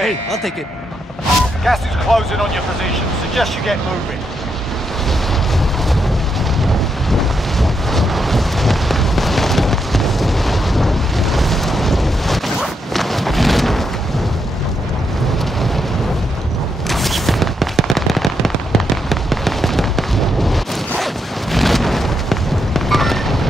Hey. I'll take it. Gas is closing on your position. Suggest you get moving.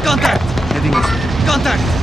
Contact! Heading this way. Contact!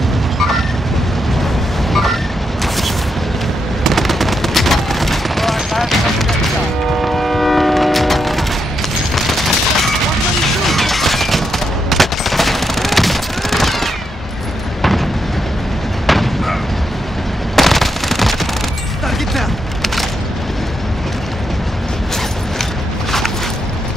Target down!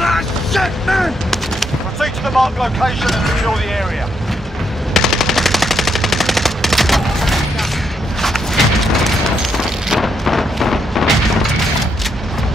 Ah, shit, man! Proceed to the marked location and secure the area.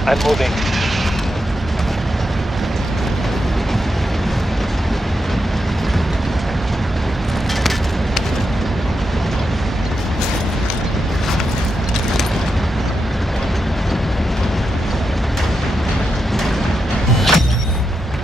I'm moving.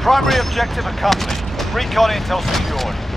Primary objective accomplished. Recon intel secured.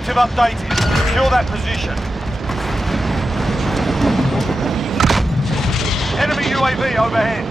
Objective updated. Secure that position. Enemy UAV overhead.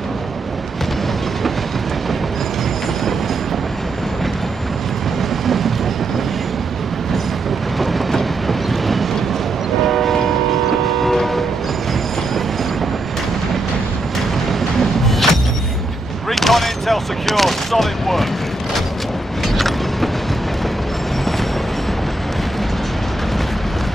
Recon intel secure. Solid work.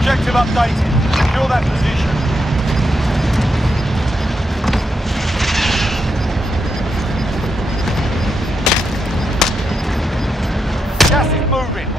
Objective updated. Secure that position. Gas is moving.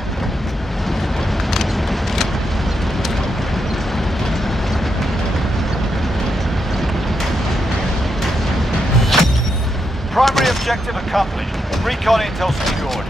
Primary objective accomplished. Recon intel secured.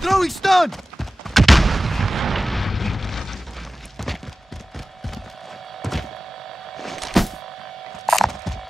Throwing stun!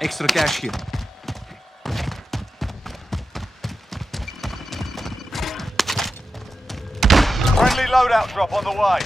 Extra cash here. Loadout drop on the way.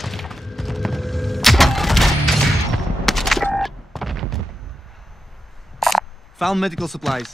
Found medical supplies.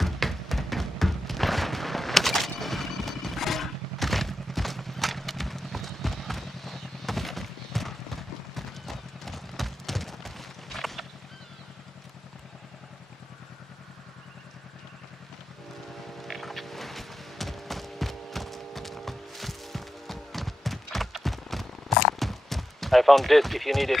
I found disc if you need it.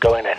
Going in.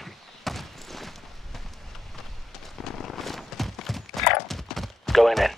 Going in.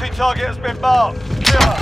Bounty target has been marked. Killer.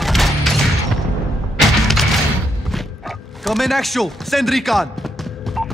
Come in actual. Send recon.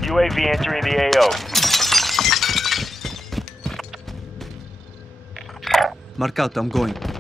UAV entering the AO. Mark out, I'm going.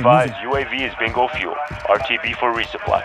Advised, UAV is bingo fuel. RTB for resupply.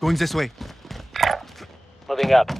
Going this way. Moving up.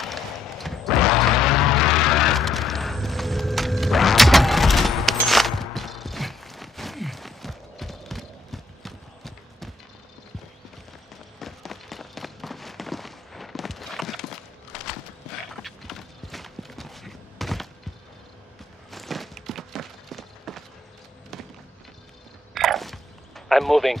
I'm moving.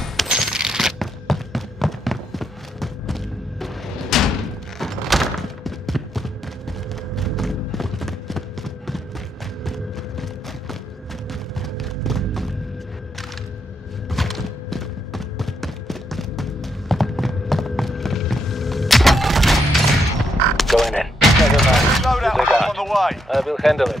Loadout Disregard. drop on the way. I will handle it.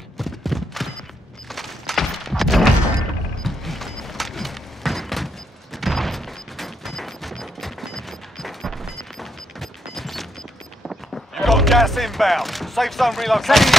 You've got gas inbound. Safe zone relocated.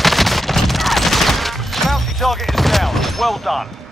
Bounty target is down. Well done.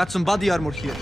Got some body armor here.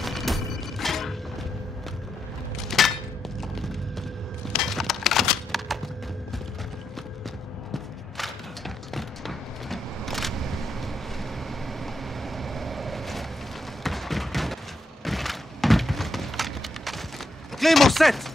Claymore set!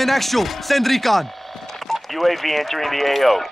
In actual. Send recon. UAV entering the AO.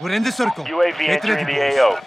We're in the circle. UAV Get entering the AO.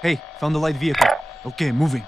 Hey, found the light vehicle. Okay, moving.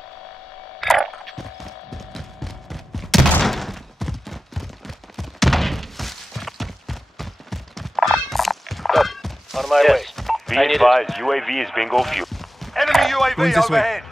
On my yes. way. Be advised, UAV is bingo fuel. Enemy UAV overhead. Way.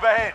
overhead.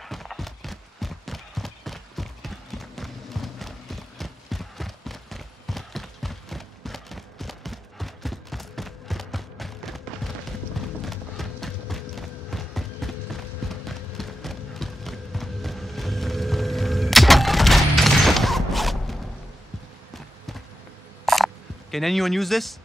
Can anyone use this?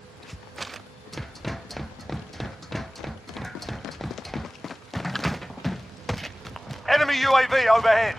Enemy UAV overhead.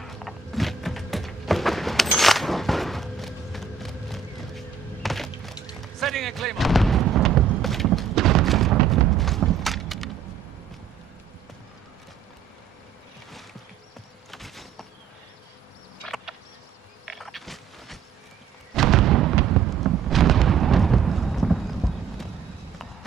Setting a claymore.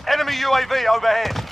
Enemy UAV overhead.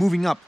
Moving up.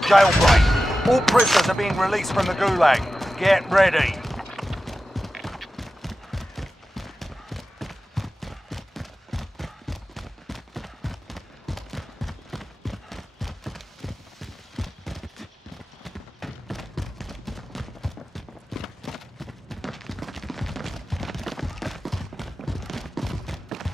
Jailbreak. All prisoners are being released from the gulag. Get ready.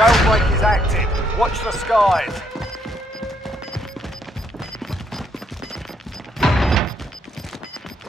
Jailbreak is active. Watch the skies.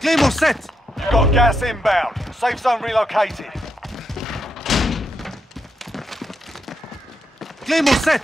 Claymore set! Got gas inbound. Safe zone relocated. Claymore set!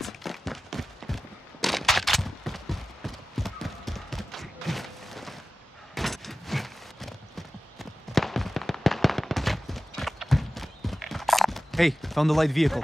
Hey, found the light vehicle.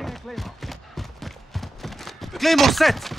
Claymore set!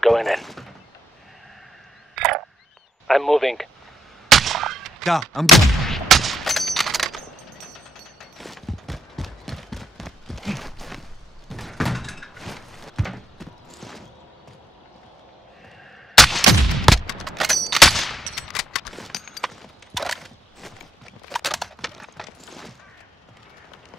Going in. I'm moving. Da, I'm going.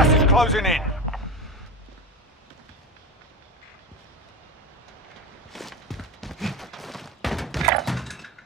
Gas is closing in.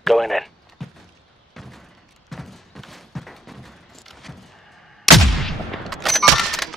Going in.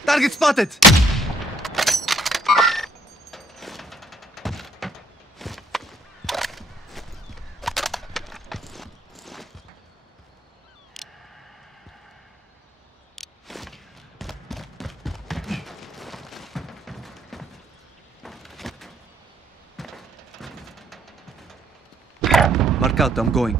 Target spotted! I'm going.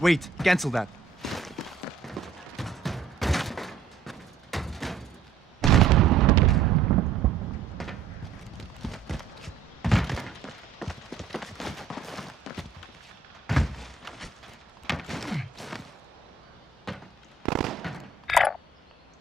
Wait, cancel that.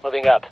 Moving up.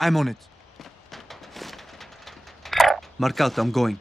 I'm on it. Mark out, I'm going.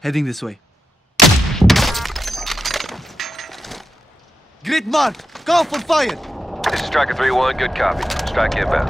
Heading this way. Grid marked! Call for fire! This is Striker 3-1, good copy. Strike inbound.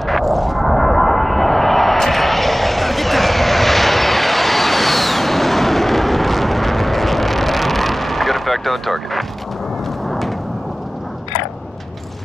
Good effect on target.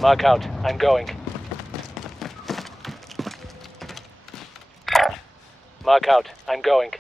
Mark out. I'm going. Mark out. I'm going.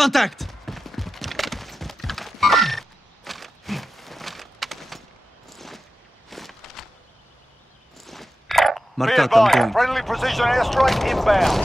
Contact! Be Mark I'm going. friendly precision airstrike inbound.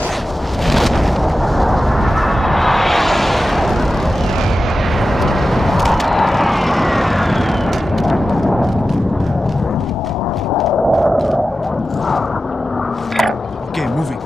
Okay, moving.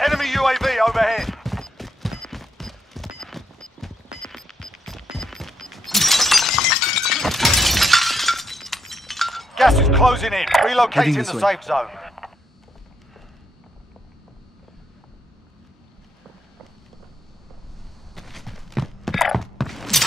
Enemy UAV overhead. Gas is closing in. Heading Relocating this the way. safe zone.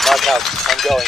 Mark out. I'm going.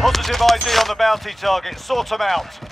Positive ID on the bounty target. Sort them out.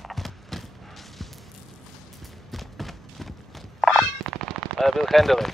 I will handle it.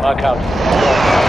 Mark out.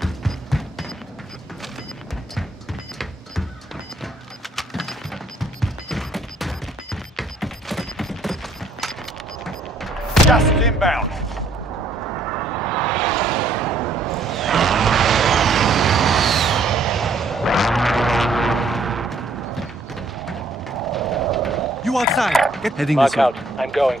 You outside! Get heading Mark this way. out. I'm going.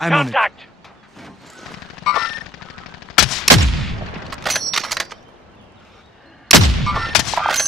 I'm on it. Contact!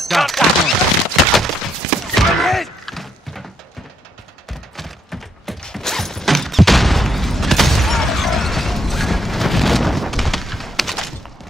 Down.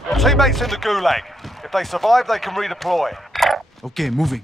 Your teammates in the gulag. If they survive, they can redeploy. Okay, moving.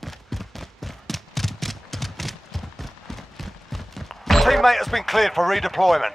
Teammate has been cleared for redeployment.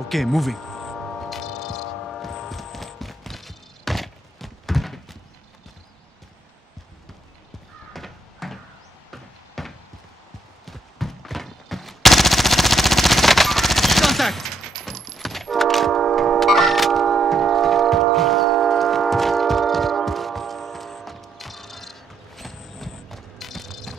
Okay, moving.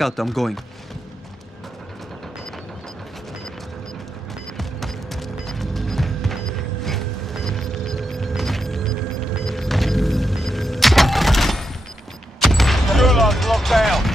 Out, I'm going.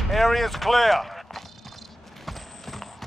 Area's clear.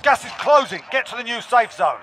Gas is closing. Get to the new safe zone.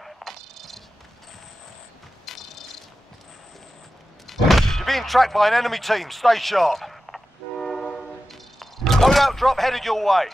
You're being tracked by an enemy team. Stay sharp. Loadout drop headed your way.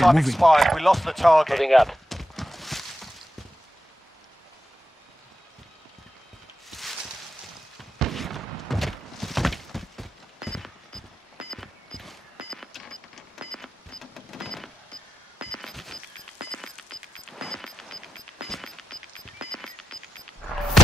Contract time moving. expired. We lost the target. Moving up.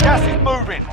Gas is moving.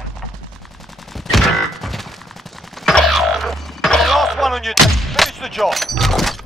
Last one on your team. Finish the job.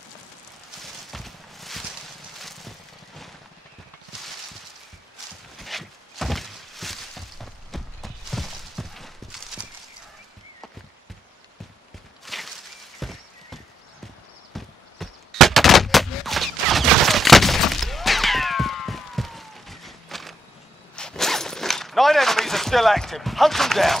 Active. Hunt them down.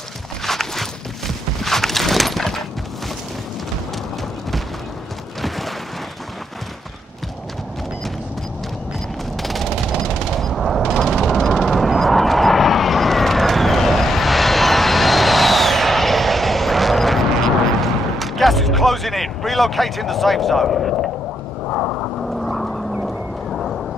Gas is closing in. Relocating the safe zone.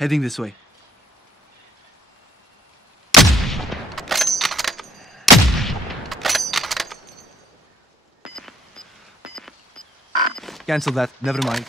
Heading this way. Cancel that. Never mind.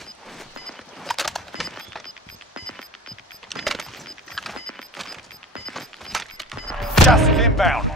Gas is inbound.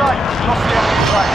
Safe. Lost the enemy track.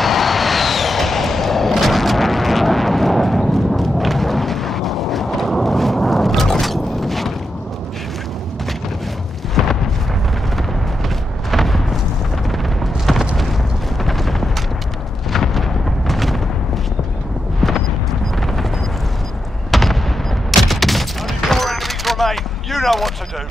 Only four enemies remain. You know what to do.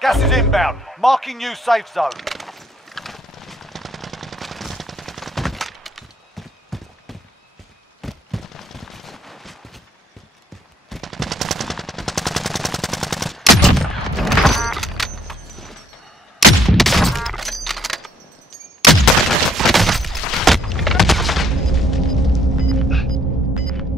Gas is inbound. Marking new safe zone.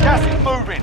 Gas is moving.